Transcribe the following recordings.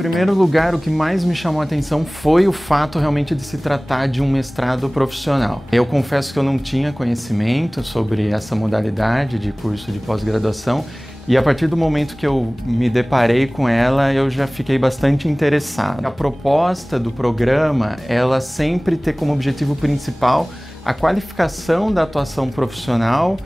primeiro lugar, o que mais me chamou a atenção foi o fato realmente de se tratar de um mestrado profissional. Eu confesso que eu não tinha conhecimento sobre essa modalidade de curso de pós-graduação e a partir do momento que eu me deparei com ela, eu já fiquei bastante interessado. A proposta do programa, ela sempre tem como objetivo principal a qualificação da atuação profissional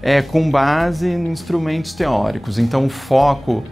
é, com base em instrumentos teóricos. Então, o foco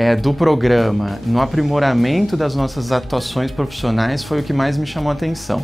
é, do programa no aprimoramento das nossas atuações profissionais foi o que mais me chamou a atenção.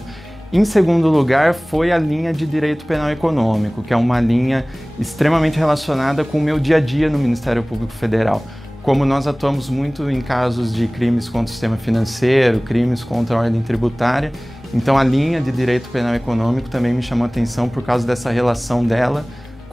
Em segundo lugar, foi a linha de direito penal econômico, que é uma linha extremamente relacionada com o meu dia a dia no Ministério Público Federal. Como nós atuamos muito em casos de crimes contra o sistema financeiro, crimes contra a ordem tributária, então a linha de direito penal econômico também me chamou a atenção por causa dessa relação dela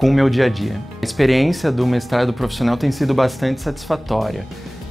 com o meu dia a dia. A experiência do mestrado profissional tem sido bastante satisfatória.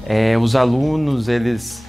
É, os alunos, eles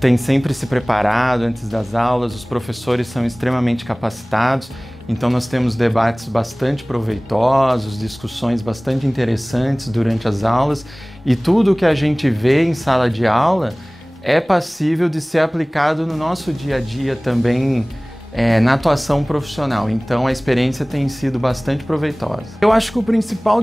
têm sempre se preparado antes das aulas, os professores são extremamente capacitados, então nós temos debates bastante proveitosos, discussões bastante interessantes durante as aulas e tudo que a gente vê em sala de aula é passível de ser aplicado no nosso dia a dia também é, na atuação profissional. Então a experiência tem sido bastante proveitosa. Eu acho que o principal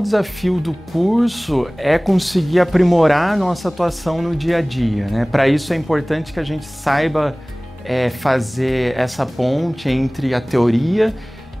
desafio do curso é conseguir aprimorar nossa atuação no dia a dia. Né? Para isso é importante que a gente saiba é, fazer essa ponte entre a teoria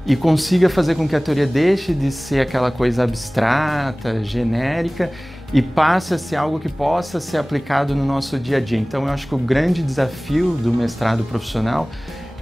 e consiga fazer com que a teoria deixe de ser aquela coisa abstrata, genérica e passe a ser algo que possa ser aplicado no nosso dia a dia. Então eu acho que o grande desafio do mestrado profissional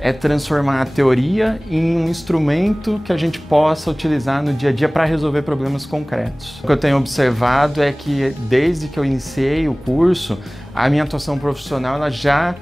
é transformar a teoria em um instrumento que a gente possa utilizar no dia a dia para resolver problemas concretos. O que eu tenho observado é que desde que eu iniciei o curso, a minha atuação profissional ela já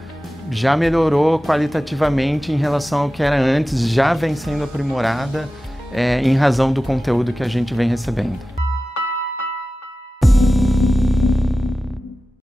já melhorou qualitativamente em relação ao que era antes, já vem sendo aprimorada é, em razão do conteúdo que a gente vem recebendo.